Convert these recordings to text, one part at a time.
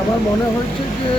আমার মনে হয়েছে যে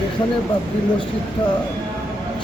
যেখানে বাবরি মসজিদটা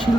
ছিল,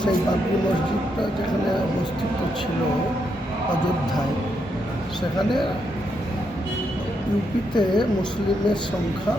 সেই বাবরি মসজিদটা যেখানে অবস্থিত ছিল অযোধ্যায়, সেখানে ইউপিতে মুসলিমের সংখ্যা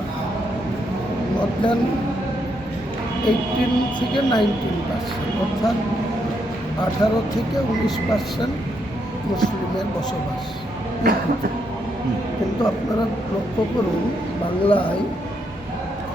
মোর দেন এইটিন থেকে নাইনটিন পার্সেন্ট অর্থাৎ আঠারো থেকে উনিশ পার্সেন্ট মুসলিমের বসবাস কিন্তু আপনারা লক্ষ্য করুন, বাংলায়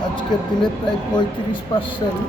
আজকের দিনে প্রায় পঁয়ত্রিশ পার্সেন্ট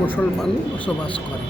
মুসলমান বসবাস করে।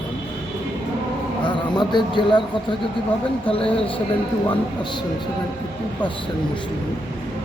আর আমাদের জেলার কথা যদি ভাবেন, তাহলে seventy one percent seventy two percent মুসলিম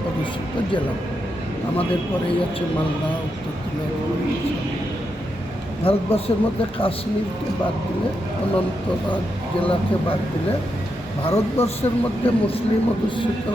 অধ্যুষিত জেলা। আমাদের পরেই আছে মালদা, উত্তর দিনাজপুর ভারতবর্ষের মধ্যে কাশ্মীরকে বাদ দিলে, অনন্তনাগ জেলাকে বাদ দিলে ভারতবর্ষের মধ্যে মুসলিম অধ্যুষিত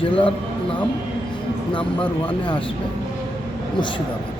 জেলার নাম নাম্বার ওয়ানে আসবে মুর্শিদাবাদ।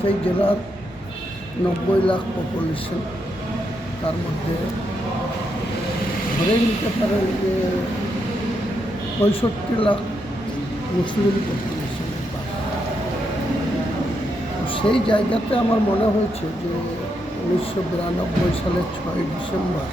সেই জেলার নব্বই লাখ পপুলেশন তার মধ্যে ধরে নিতে পারেন যে পঁয়ষট্টি লাখ মুসলিম পপুলেশনের বাস। সেই জায়গাতে আমার মনে হয়েছে যে উনিশশো বিরানব্বই সালের ছয় ডিসেম্বর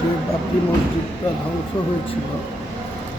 যে বাবরি মসজিদটা ধ্বংস হয়েছিল,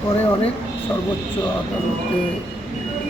পরে অনেক সর্বোচ্চ আদালতে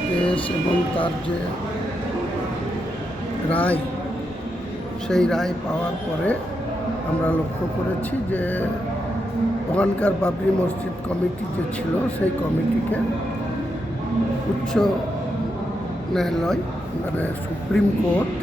কেস এবং তার যে রায়, সেই রায় পাওয়ার পরে আমরা লক্ষ্য করেছি যে ওখানকার বাবরি মসজিদ কমিটি যে ছিল, সেই কমিটিকে উচ্চ ন্যায়ালয় মানে সুপ্রিম কোর্ট,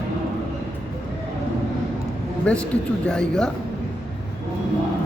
বেশ কিছু জায়গা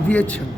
দিয়েছেন।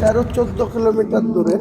তেরো, চোদ্দ কিলোমিটার দূরে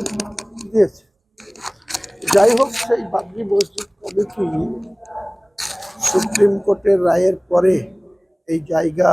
দিয়েছে। যাই হোক, সেই বাবরি মসজিদ কমিটি সুপ্রিম কোর্টের রায়ের পরে এই জায়গা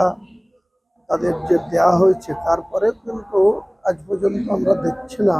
তাদের যে দেয়া হয়েছে, তারপরে কিন্তু আজ পর্যন্ত আমরা দেখছি না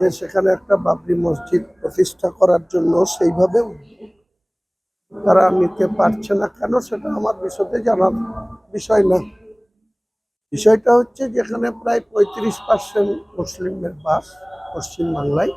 যে সেখানে একটা বাবরি মসজিদ প্রতিষ্ঠা করার জন্য সেইভাবে তারা নিতে পারছে না। কেন সেটা আমার বিশদে জানার বিষয় না। বিষয়টা হচ্ছে যেখানে প্রায় পঁয়ত্রিশ পার্সেন্ট মুসলিমের বাস পশ্চিমবাংলায়।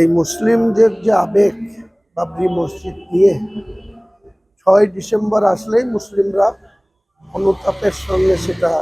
এই মুসলিমদের যে আবেগ বাবরি মসজিদ নিয়ে ছয় ডিসেম্বর আসলেই মুসলিমরা অনুতাপের সঙ্গে সেটা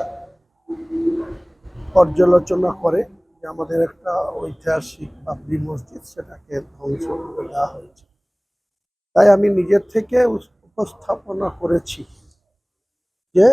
পর্যালোচনা করে যে আমাদের একটা ঐতিহাসিক বাবরি মসজিদ সেটাকে ধ্বংস করে দেওয়া হয়েছে। তাই আমি নিজের থেকে উপস্থাপনা করেছি যে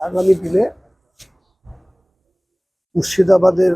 আগামী দিনে মুর্শিদাবাদের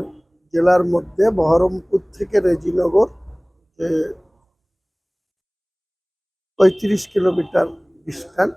জেলার মধ্যে বহরমপুর থেকে রেজিনগর, যে পঁয়ত্রিশ কিলোমিটার ডিস্টেন্স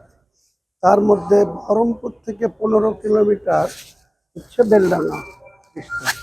তার মধ্যে বহরমপুর থেকে পনেরো কিলোমিটার হচ্ছে বেলডাঙ্গা ডিস্টেন্স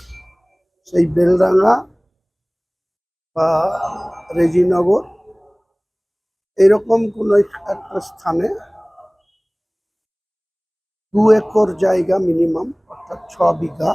সেই বেলডাঙ্গা বা রেজিনগর, এরকম কোনো একটা স্থানে দু একর জায়গা মিনিমাম অর্থাৎ ছ বিঘা।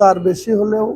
তার বেশি হলেও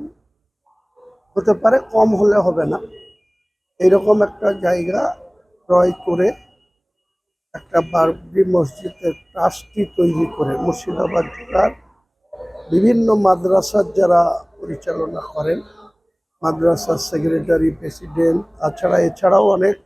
হতে পারে, কম হলে হবে না। এরকম একটা জায়গা ক্রয় করে একটা বাবরি মসজিদের ট্রাস্টি তৈরি করে মুর্শিদাবাদ জেলার বিভিন্ন মাদ্রাসার যারা পরিচালনা করেন, মাদ্রাসার সেক্রেটারি প্রেসিডেন্ট তাছাড়া এছাড়াও অনেক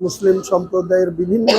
মুসলিম সম্প্রদায়ের বিভিন্ন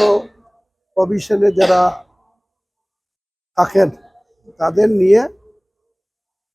প্রভিশনে যারা থাকেন তাদের নিয়ে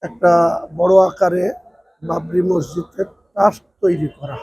একটা বড় আকারে বাবরি মসজিদের ট্রাস্ট তৈরি করা,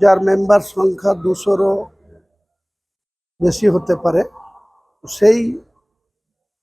যার মেম্বার সংখ্যা দুশোরও বেশি হতে পারে। সেই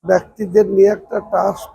ব্যক্তিদের নিয়ে একটা ট্রাস্ট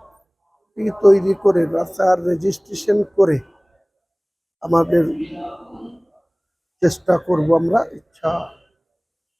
তৈরি করে, তার রেজিস্ট্রেশন করে আমাদের চেষ্টা করব আমরা, ইচ্ছা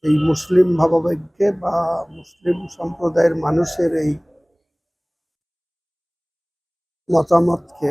এই মুসলিম ভাবাবেগকে বা মুসলিম সম্প্রদায়ের মানুষের এই মতামতকে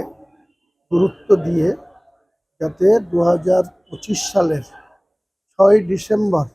গুরুত্ব দিয়ে যাতে দু হাজার পঁচিশ সালের ছয় ডিসেম্বর,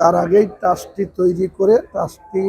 তার আগেই ট্রাস্টটি তৈরি করে ট্রাস্টটি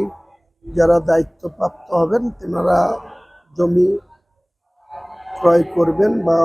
যারা দায়িত্বপ্রাপ্ত হবেন তেনারা জমি ক্রয় করবেন বা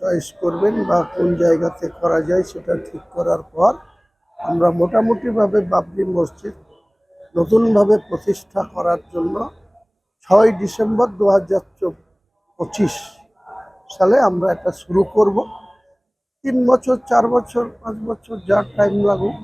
চয়েস করবেন বা কোন জায়গাতে করা যায় সেটা ঠিক করার পর আমরা মোটামুটিভাবে বাবরি মসজিদ নতুনভাবে প্রতিষ্ঠা করার জন্য ছয় ডিসেম্বর দু হাজার পঁচিশ সালে আমরা এটা শুরু করব। তিন বছর, চার বছর, পাঁচ বছর যা টাইম লাগুক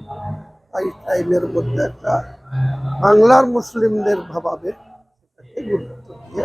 এই টাইমের মধ্যে একটা বাংলার মুসলিমদের ভাবাবে সেটাকে গুরুত্ব দিয়ে